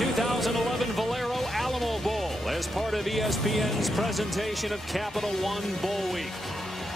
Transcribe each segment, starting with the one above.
2011 Valero Alamo Bowl as part of ESPN's presentation of Capital One Bowl Week.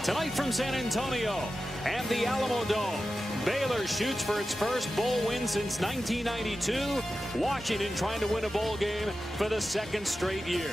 Tonight from San Antonio and the Alamodome. Baylor shoots for its first bowl win since 1992. Washington trying to win a bowl game for the second straight year.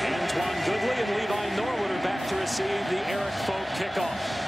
Antwan Goodley and Levi Norwood are back to receive the Erik Folk kickoff.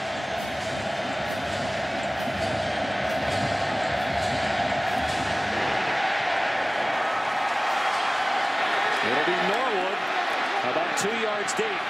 It'll be Norwood about two yards deep.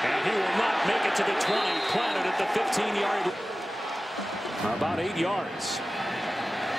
And he will not make it to the 20. Planted at the 15-yard line. About eight yards.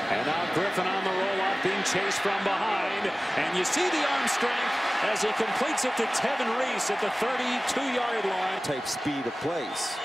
And now Griffin on the roll-off being chased from behind. And you see the arm strength as he completes it to Tevin Reese at the 32-yard line. Type speed of place.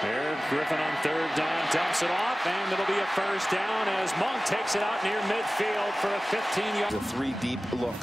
There, Griffin on third down, dumps it off, and it'll be a first down as Monk takes it out near midfield for a 15-yard. The three deep look.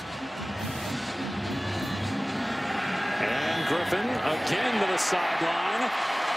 Griffin again to the sideline.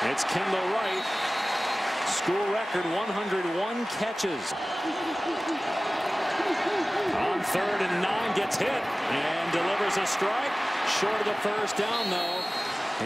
It's Kendall Wright. School record 101 catches. On third and nine gets hit and delivers a strike. Short of the first down though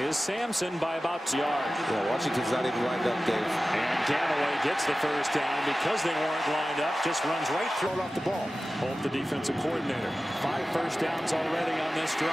is Sampson by about two yards. Yeah, Washington's not even lined up, Dave. And Ganaway gets the first down because they weren't lined up. Just runs right through off the ball. Holt, the defensive coordinator. Five first downs already on this drive.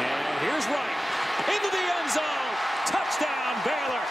And here's Wright into the end zone. Touchdown, Baylor.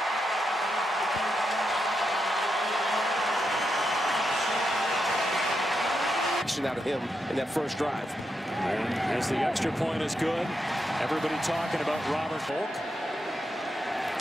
Action Out of him in that first drive. And as the extra point is good, everybody talking about Robert Folk.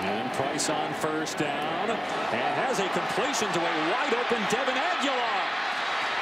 And Price on first down and has a completion to a wide open Devin Aguilar.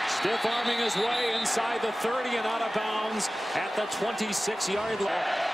Stiff arming his way inside the 30 and out of bounds at the 26 yard line.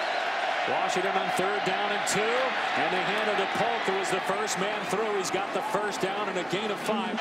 Washington on third down and two. And they hand it to Polk, who is the first man through. He's got the first down and a gain of five.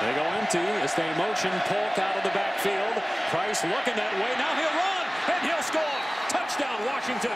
They go empty as they motion Polk out of the backfield. Price looking that way. Now he'll run and he'll score. Touchdown, Washington.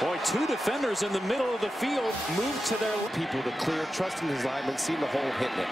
Boy, two defenders in the middle of the field move to their people to clear, trusting his lineman, seeing the hole, hitting it.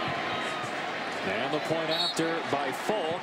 And the point after by Folk.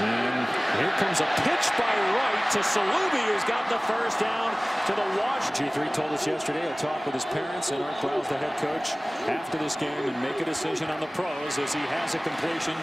And here comes a pitch by Wright to Salubi, who's got the first down to the wash. G3 told us yesterday he'll talk with his parents and Art Briles, the head coach, after this game and make a decision on the pros as he has a completion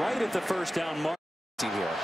right at the first down mark. Here.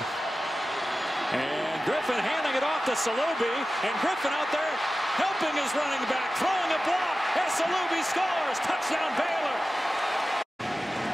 And Griffin handing it off to Salubi, and Griffin out there helping his running back, throwing a block as Salubi scores. Touchdown Baylor.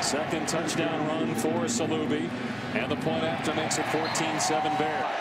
Second touchdown run for Salubi. And the point after makes it 14-7 Bear.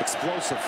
Explosive.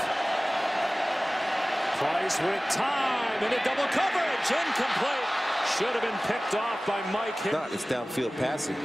Price with time into double coverage. Incomplete. Should have been picked off by Mike Hill. Not, it's downfield passing.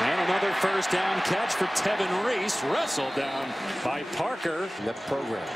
And another first down catch for Tevin Reese. Wrestled down by Parker. In that program.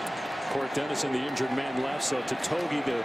Cort Dennison, the injured man left. So Totogi, the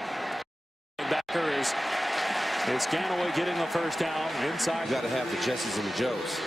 is Ganaway getting the first down inside. You got to have the Jessies and the Joes.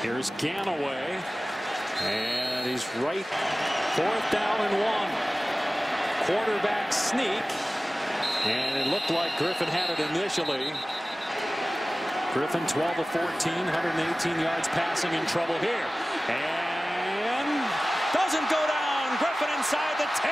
Here's Ganaway. And he's right. Fourth down and one. Quarterback sneak. And it looked like Griffin had it initially. Griffin 12 of 14, 118 yards passing in trouble here. And doesn't go down. Griffin inside the 10.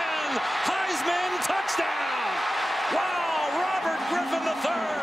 Heisman touchdown. Wow, Robert Griffin III.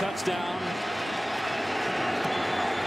Touchdown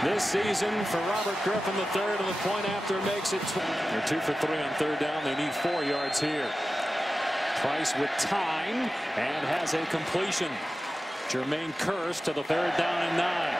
this season for Robert Griffin III and the point after makes it they're two for three on third down. They need four yards here. Price with time and has a completion. Jermaine Kearse to the third down and nine.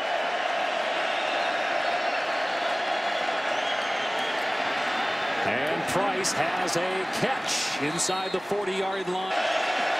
And Price has a catch inside the 40-yard line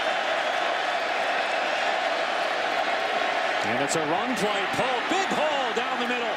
and it's a run play Paul big hole down the middle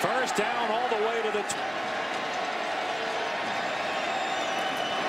First down all the way to the.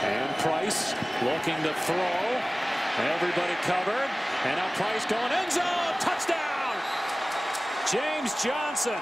And Price looking to throw. Everybody covered. And now Price going end zone. Touchdown. James Johnson.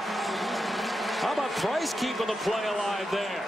How about Price keeping the play alive there?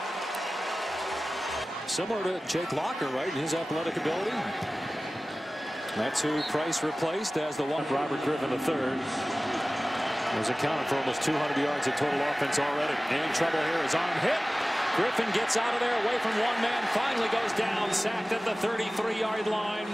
Similar to Jake Locker, right, in his athletic ability. That's who Price replaced as the one Robert Griffin III. Was accounted for almost 200 yards of total offense already. In trouble here is arm hit. Griffin gets out of there away from one man. Finally goes down. Sacked at the 33-yard line.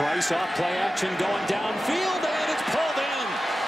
Price off play action going downfield and it's pulled in.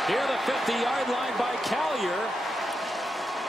Here the 50-yard line by Collier.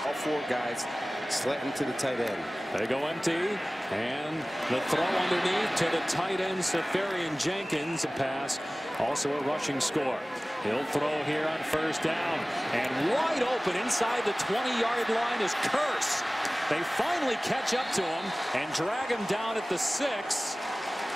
All four guys slanting to the tight end. They go empty and the throw underneath to the tight end Seferian Jenkins. A pass also a rushing score. He'll throw here on first down and wide open inside the 20-yard line is Kearse. They finally catch up to him and drag him down at the six.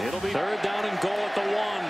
It'll be third down and goal at the one.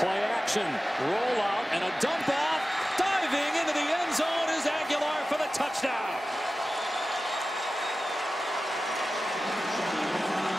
Play action, roll out, and a dump off. Diving into the end zone is Aguilar for the touchdown.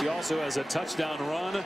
He also has a touchdown run.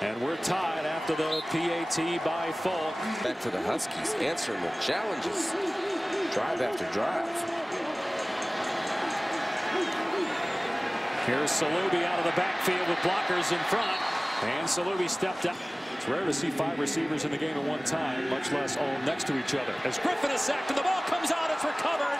And we're tied after the PAT by Folk. Back to the Huskies, answering the challenges. Drive after drive. Here's Salubi out of the backfield with blockers in front. And Salubi stepped up. It's rare to see five receivers in the game at one time, much less all next to each other. As Griffin is sacked and the ball comes out, it's recovered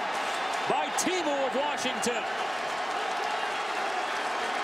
Ta'amu of Washington.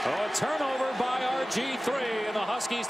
Oh, a turnover by RG3 and the Huskies.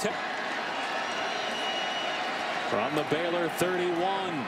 From the Baylor 31.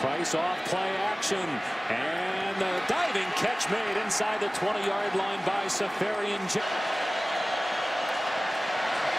Price off play action. And the diving catch made inside the 20-yard line by Seferian.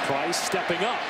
Price stepping up.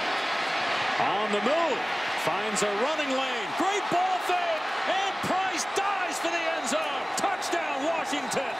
On the move. Finds a running lane. Great ball fake. And Price dives for the end zone. Touchdown, Washington.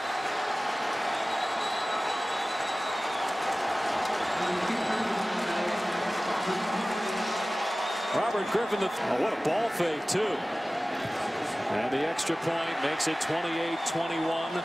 The oh, what a ball fake, too. And the extra point makes it 28-21.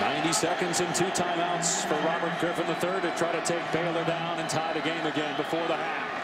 90 seconds and two timeouts for Robert Griffin III to try to take Baylor down and tie the game again before the half.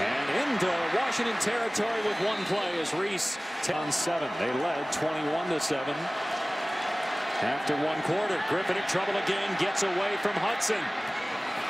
And into Washington territory with one play as Reese on seven. They led 21 to 7. After one quarter, Griffin in trouble again, gets away from Hudson.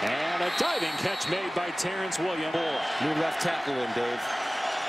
And a diving catch made by Terrance Williams. New left tackle in, Dave.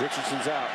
Richardson's out.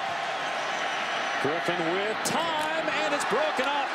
Griffin with time, and it's broken up.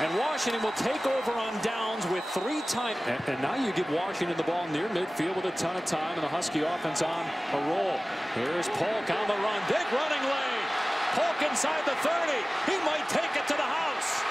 And Washington will take over on downs with three times. And, and, now you give Washington the ball near midfield with a ton of time, and the Husky offense on a roll. Here's Polk on the run. Big running lane. Polk inside the 30. He might take it to the house.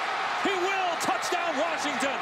He will. Touchdown, Washington.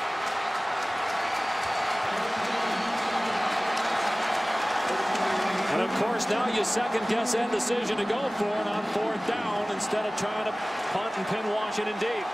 And of course, now you second guess that decision to go for it on fourth down instead of trying to punt and pin Washington deep.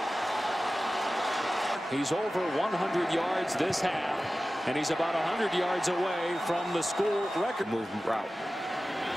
He's over 100 yards this half, and he's about 100 yards away from the school record movement route.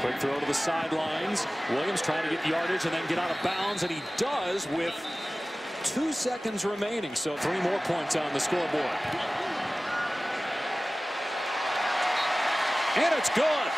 Quick throw to the sidelines. Williams trying to get yardage and then get out of bounds, and he does with two seconds remaining. So three more points on the scoreboard. And it's good.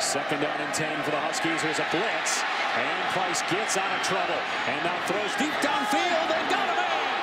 Second down and 10 for the Huskies. Here's a blitz. And Price gets out of trouble. And now throws deep downfield and got a man.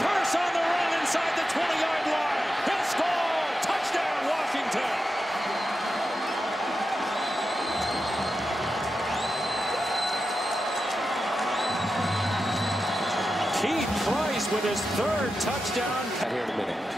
Kearse on the run inside the 20-yard line. He'll score. Touchdown, Washington. Keith Price with his third touchdown. Here in a minute.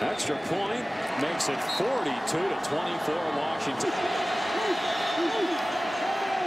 Extra point makes it 42 to 24 Washington.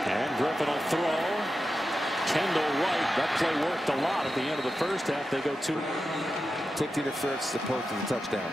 And Griffin will throw. Kendall Wright. That play worked a lot at the end of the first half. They go two. Take the interference as opposed to the touchdown.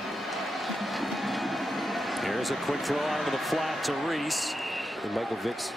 Here's a quick throw out of the flat to Reese. And Michael Vick's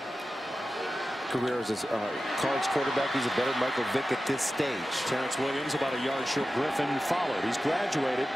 career as a uh, college quarterback. He's a better Michael Vick at this stage. Terrance Williams about a yard short. Griffin followed. He's graduated.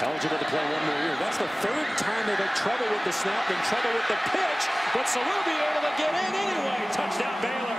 Eligible to play one more year. That's the third time they've had trouble with the snap and trouble with the pitch. But Salubi able to get in anyway. Touchdown Baylor.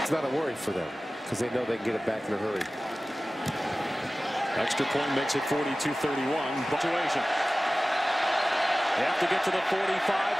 It's not a worry for them because they know they can get it back in a hurry. Extra point makes it 42-31. Situation. They have to get to the 45.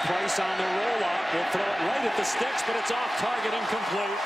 Price on the rollout. Will throw it right at the sticks, but it's off target, incomplete.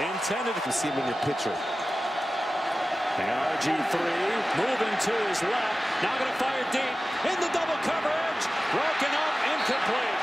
Intended to see him in your picture. And RG3 moving to his left. Now going to fire deep in the double coverage. Broken up, incomplete.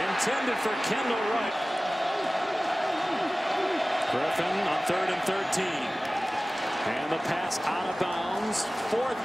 Intended for Kendall Wright. Griffin on third and 13. And the pass out of bounds. Fourth.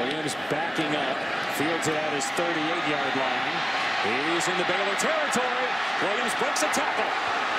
Williams backing up. Fields it at his 38-yard line. He's in the Baylor territory. Williams breaks a tackle.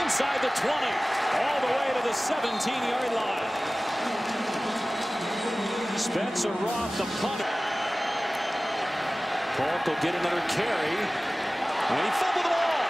Inside the 20. All the way to the 17-yard line. Spencer Roth, the punter. Polk will get another carry. And he fumbled the ball.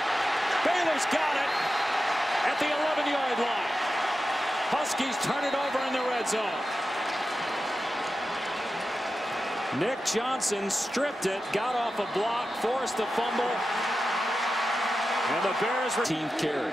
Baylor's got it at the 11-yard line. Huskies turn it over in the red zone. Nick Johnson stripped it, got off a block, forced a fumble. And the Bears were team carry.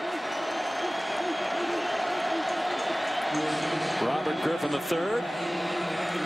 Robert Griffin III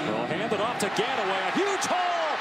will hand it off to Ganaway. A huge hole.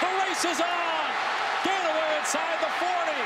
The race is on. Ganaway inside the 40.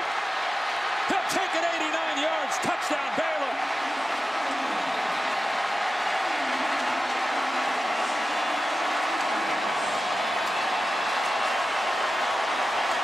He'll take it 89 yards. Touchdown Baylor.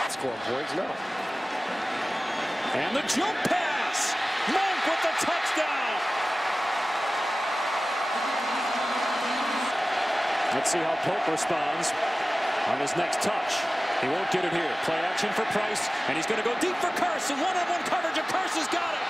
Scoring points, no. And the jump pass. Monk with the touchdown. Let's see how Pope responds on his next touch. He won't get it here. Play action for Price, and he's going to go deep for. And one-on-one coverage, and has got it.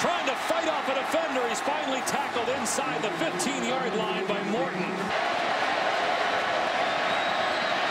Trying to fight off a defender. He's finally tackled inside the 15-yard line by Morton.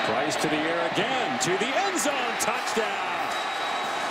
Price to the air again, to the end zone. Touchdown.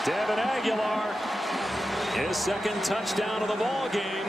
Devin Aguilar, his second touchdown of the ball game.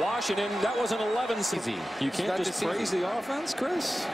Washington, that was an 11 season. You can't just praise the offense, Chris.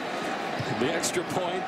The extra point,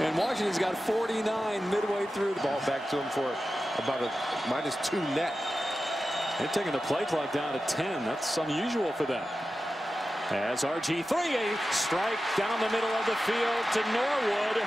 and Washington's got 49 midway through. The ball back to him for about a minus two net. They're taking the play clock down to 10. That's unusual for them. As RG3 a strike down the middle of the field to Norwood.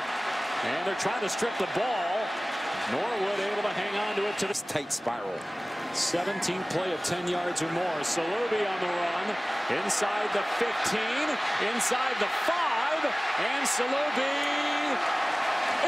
And they're trying to strip the ball. Norwood able to hang on to it to this tight spiral. 17 play of 10 yards or more. Salubi on the run. Inside the 15. Inside the 5. And Salubi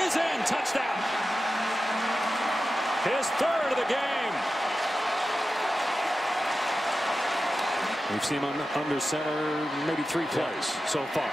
is in. Touchdown. His third of the game. We've seen him under center maybe three plays so far.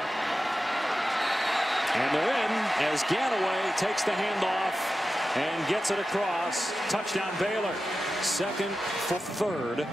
And they're in as Ganaway takes the handoff and gets it across. Touchdown Baylor. Second for third.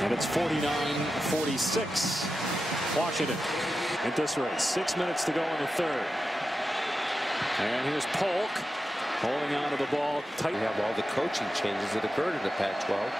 And it's 49-46. Washington at this race. Six minutes to go in the third. And here's Polk holding on to the ball tight. We have all the coaching changes that occurred in the Pac-12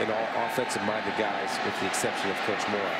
and all offensive-minded guys with the exception of Coach Moore.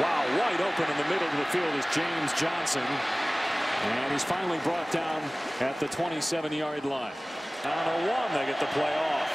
Wow, wide open in the middle of the field is James Johnson. And he's finally brought down at the 27-yard line. On a one, they get the play off.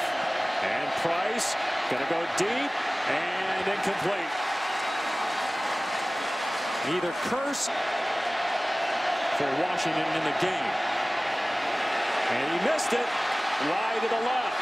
And Price going to go deep and incomplete. Either curse for Washington in the game. And he missed it wide to the left.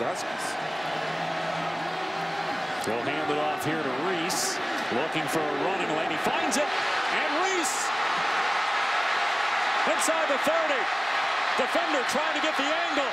Huskies. He'll hand it off here to Reese. Looking for a running lane. He finds it. And Reese inside the 30. Defender trying to get the angle.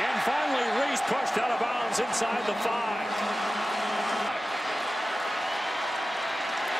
And finally Reese pushed out of bounds inside the 5.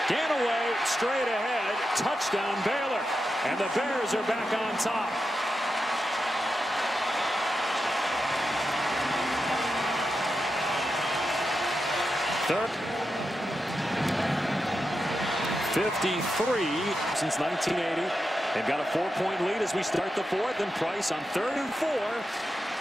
Ganaway straight ahead. Touchdown Baylor. And the Bears are back on top. Third. 53 since 1980. They've got a four-point lead as we start the fourth. And Price on third and four.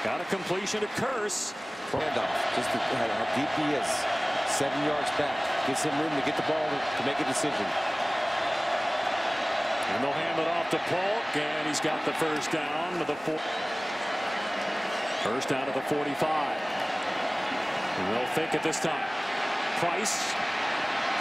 Got a completion to Kearse. Randolph, just how deep he is. Seven yards back. Gives him room to get the ball to make a decision. And they'll hand it off to Polk, and he's got the first down to the four. First down to the 45. And they'll think it this time. Price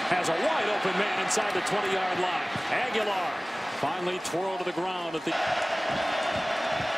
has a wide open man inside the 20-yard line. Aguilar finally twirled to the ground at the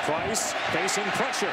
Price facing pressure.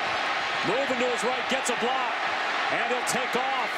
Moving to his right, gets a block. And he'll take off.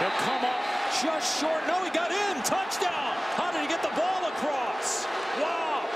He'll come up just short. No, he got in. Touchdown. How did he get the ball across? Wow.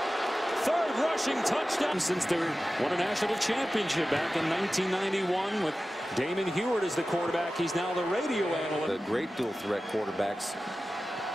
Third rushing touchdown since they won a national championship back in 1991 with Damon Huard as the quarterback. He's now the radio analyst. The great dual threat quarterbacks.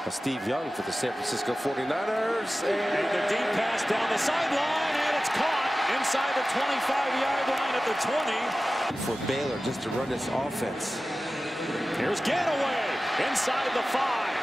Steve Young for the San Francisco 49ers. And, the deep pass down the sideline, and it's caught inside the 25-yard line at the 20. For Baylor just to run this offense. Here's Ganaway inside the five.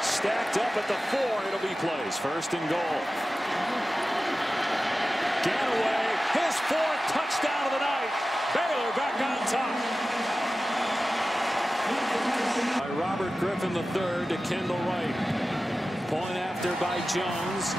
Stacked up at the four. It'll be plays. First and goal. Ganaway, his fourth touchdown of the night. Baylor back on top. By Robert Griffin III to Kendall Wright. Point after by Jones.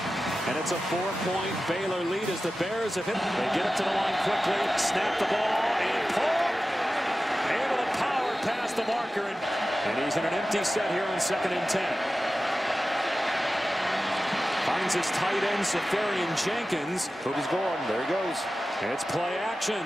And it's a four-point Baylor lead as the Bears have hit. They get it to the line quickly, snap the ball, and Paul able to power past the marker. And, and he's in an empty set here on second and ten. Finds his tight end, Seferian Jenkins. Cody's going. There he goes. It's play action.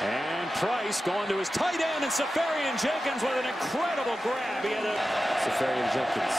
And Price going to his tight end, and Seferian Jenkins with an incredible grab. He had a Seferian Jenkins.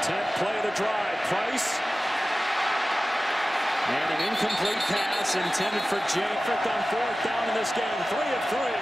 Tenth play of the drive. Price. And an incomplete pass intended for Jenkins on fourth down in this game. Three of three.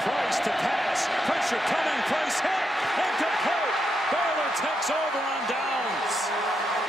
Price to pass. Pressure coming. Price hit. Incomplete. Baylor takes over on downs.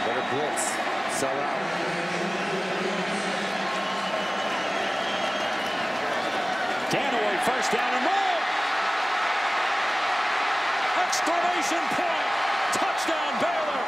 Better blitz. Sell out. Ganaway first down and more. Exclamation point. Touchdown Baylor.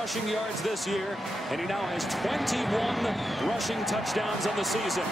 Rushing yards this year, and he now has 21 rushing touchdowns on the season.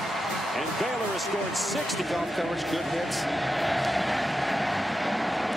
And Baylor has scored 60 Golf coverage, good hits.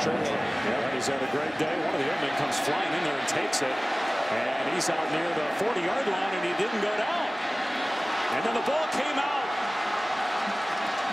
He's had a great day. One of the men comes flying in there and takes it. And he's out near the 40-yard line, and he didn't go down. And then the ball came out.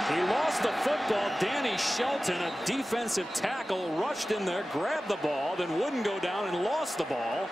He lost the football. Danny Shelton, a defensive tackle, rushed in there, grabbed the ball, then wouldn't go down and lost the ball.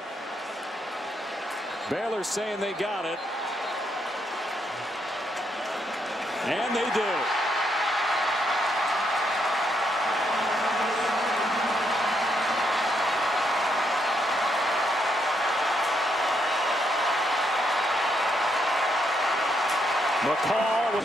Baylor saying they got it. And they do. McCall.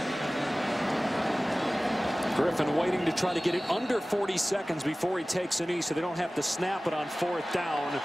Griffin waiting to try to get it under 40 seconds before he takes a knee so they don't have to snap it on fourth down.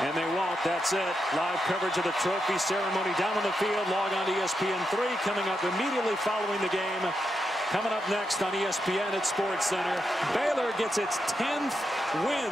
And they won't. That's it. Live coverage of the trophy ceremony down on the field. Log on to ESPN3 coming up immediately following the game. Coming up next on ESPN at SportsCenter. Baylor gets its 10th win.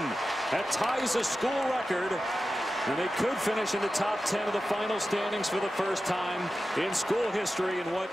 That ties a school record. And they could finish in the top 10 of the final standings for the first time in school history in what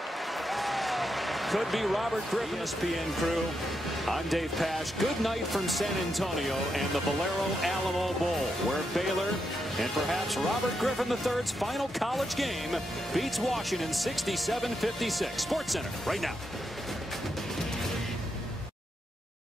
could be Robert Griffin. ESPN crew. I'm Dave Pasch. Good night from San Antonio and the Valero Alamo Bowl, where Baylor and perhaps Robert Griffin III's final college game beats Washington 67-56. SportsCenter right now.